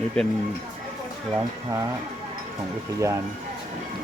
นี่เป็นร้านค้าของอุทยาน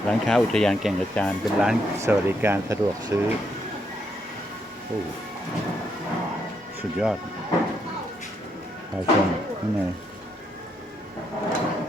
ร้านค้าอุทยานแก่งกระจานเป็นร้านสวัสดิการสะดวกซื้อโอ้สุดยอดพาชมข้างใน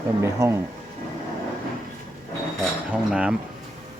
ก็มีห้องห้องน้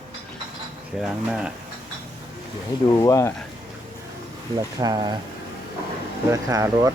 ำใช้ล้างหน้า เดี๋ยวให้ดูว่าราคาราคารถ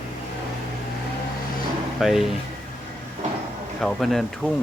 ไป เขาพเนินทุ่ง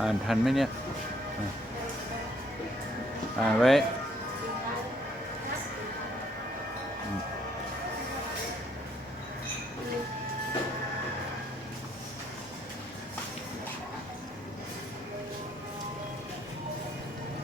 อ่านทันไหมเนี่ย อะอ่านไว้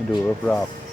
ดูรอบๆ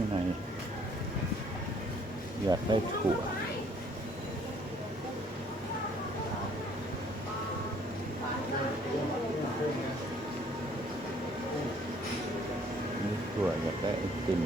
างใน อยากได้ถั่วนี่ถั่วอยากได้ไอติม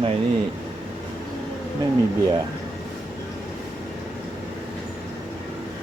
ในนี่ ไม่มีเบียร์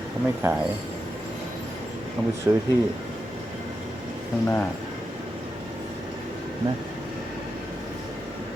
เขา ไม่ขาย ต้องไปซื้อที่ข้างหน้า นะ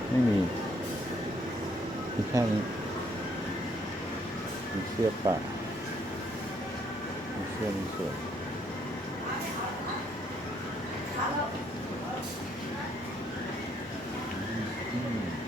ไม่มีมีแค่นี้มีเสื้อป่ามีเสื้อมีเสื้ออืม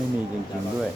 ไม่มีจริงๆด้วย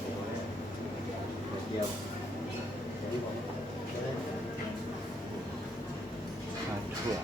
ขาดถั่ว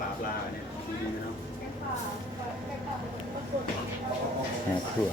ปลาปลาเนี่ยดีนะเนาะหาถั่ว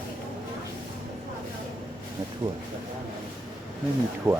หาถั่ว ไม่มีถั่ว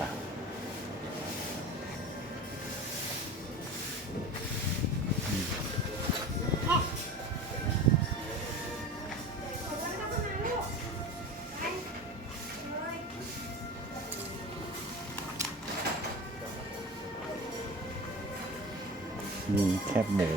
มีแคบหมู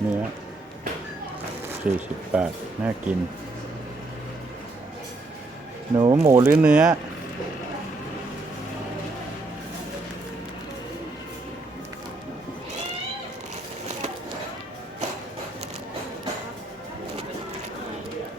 เนื้อสี่สิบาท น่ากิน หนูหมูหรือเนื้อ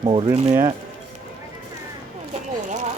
หมูหรือเนื้อหมูแล้วคะ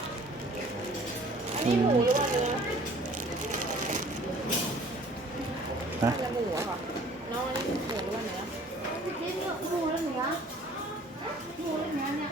อันนี้หมูหรือว่าเนื้อ ฮะจะหมูอะค่ะน้องอันนี้หมูหรือว่าเนื้อหมูแล้วเนื้อหมูแล้วเนื้อเนี่ย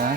ฮะ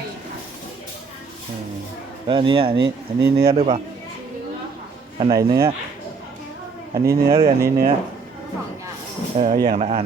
แล้วอันนี้อันนี้อันนี้เนื้อหรือเปล่าอันไหนเนื้อ อันนี้เนื้อหรืออันนี้เนื้อเอออย่างละอัน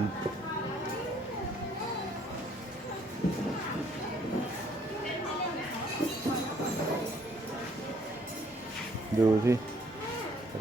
ดูสิ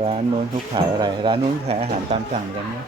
ร้านนู้นเขาขายอะไร ร้านนู้นขายอาหารตามสั่งกันเนี่ย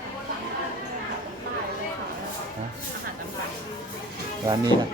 ฮะร้านนี้นะ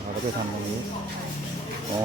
เราก็ไปทำตรงนี้ อ๋อ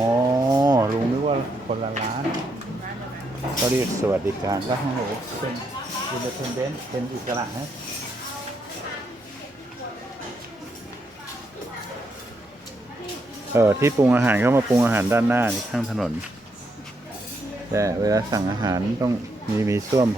ลุงนึกว่าคนละร้าน ก็เรียกสวัสดิการแล้วข้างหนูเป็นอินเพนเดนเป็นอิสระฮะเออที่ปรุงอาหารเข้ามาปรุงอาหารด้านหน้านี่ข้างถนน แต่เวลาสั่งอาหารต้องมีมีส้วม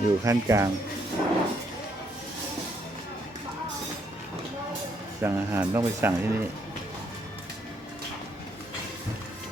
อยู่ขั้นกลาง สั่งอาหารต้องไปสั่งที่นี่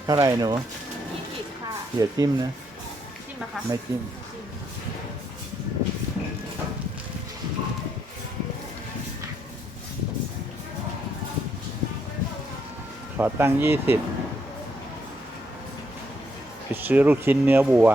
เท่าไหร่หนูยี่สิบค่ะอย่าจิ้มนะ จิ้มนะคะไม่จิ้ม ขอตั้งยี่สิบไป ซื้อลูกชิ้นเนื้อวัว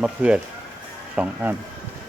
มาเผือดสองอัน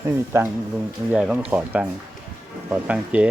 ไม่มีตังค์ลุงใหญ่ต้องขอตังค์ขอตังค์เจ๊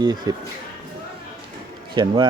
ยี่สิบเขียนว่า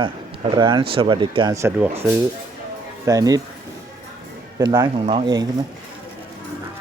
ร้านสวัสดิการสะดวกซื้อ แต่นี้เป็นร้านของน้องเองใช่ไหม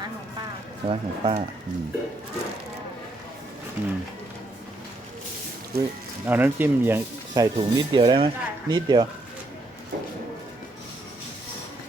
ร้านของป้าร้านของป้า อืมอืมเอาน้ำจิ้มอย่างใส่ถุงนิดเดียวได้ไหมนิดเดียว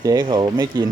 เจ๊เขาไม่กิน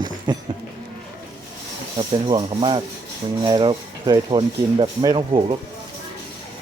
เราเป็นห่วงเขามากเป็นยังไงเราเคยทนกินแบบไม่ต้องผูกลูก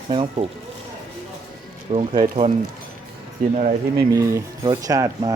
ไม่ต้องผูกลุงเคยทนกินอะไรที่ไม่มีรสชาติมา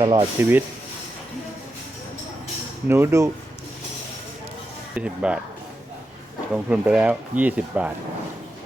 ตลอดชีวิต หนูดู20 บาท ลงทุนไปแล้ว 20 บาท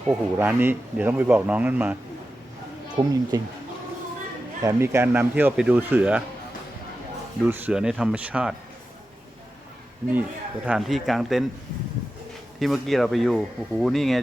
โอ้โห ร้านนี้ เดี๋ยวต้องไปบอกน้องนั่นมา คุ้มจริงๆแถมมีการนำเที่ยวไปดูเสือ ดูเสือในธรรมชาติ นี่สถานที่กลางเต็นท์ที่เมื่อกี้เราไปอยู่โอ้โหนี่ไง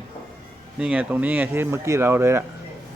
นี่ไงตรงนี้ไงที่เมื่อกี้เราเลยอะ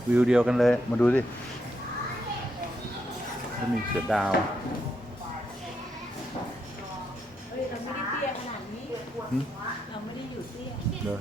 วิวเดียวกันเลยมาดูสิแล้วมีเสือดาวเฮ้ยเราไม่ได้เตี้ยขนาดนี้หืมเราไม่ได้อยู่เตี้ยเดี๋ยว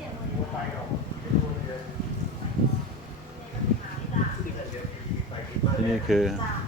ที่นี่คืออุ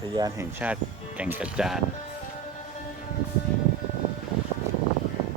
ทยานแห่งชาติแก่งกระจาน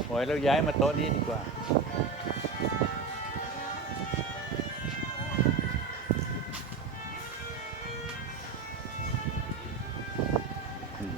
โอ้ยเราย้ายมาโต๊ะนี้ดีกว่า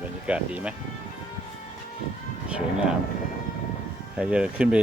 บรรยากาศดีไหม สวยงามใครจะขึ้นไป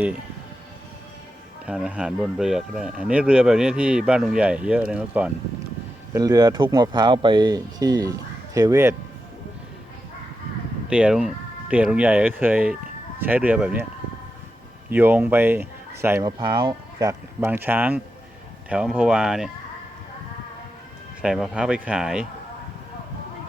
ทานอาหารบนเรือก็ได้ อันนี้เรือแบบนี้ที่บ้านลุงใหญ่เยอะเลยเมื่อก่อน เป็นเรือทุกมะพร้าวไปที่ เทเวศ เตี่ยลุงเตี่ยลุงใหญ่ก็เคยใช้เรือแบบเนี้ยโยงไปใส่มะพร้าวจากบางช้าง แถวอัมพวาเนี่ย ใส่มะพร้าวไปขาย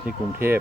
ที่กรุงเทพ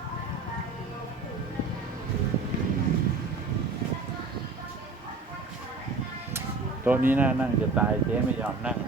โต๊ะนี้น่านั่งจะตายเจ๊ไม่ยอมนั่ง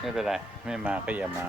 ไม่เป็นไร ไม่มาก็อย่ามา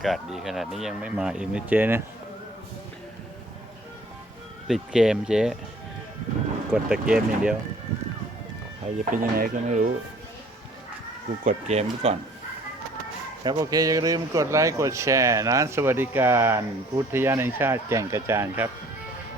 ากาศดีขนาดนี้ยังไม่มาอีกนะเจ๊นะ ติดเกมเจ๊กดแต่เกมอย่างเดียวใครจะเป็นยังไงก็ไม่รู้ กูกดเกมไว้ก่อน ครับโอเค อย่าลืมกดไลค์กดแชร์ร้านสวัสดิการอุทยานแห่งชาติแก่งกระจานครับ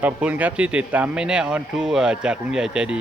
ขอบคุณครับที่ติดตามไม่แน่ออนทัวร์จากกรุงใหญ่ใจดี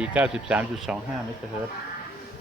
93.25เมกะเฮิรตซ์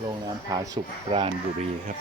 โรงแรมผาสุกปราณบุรีครับ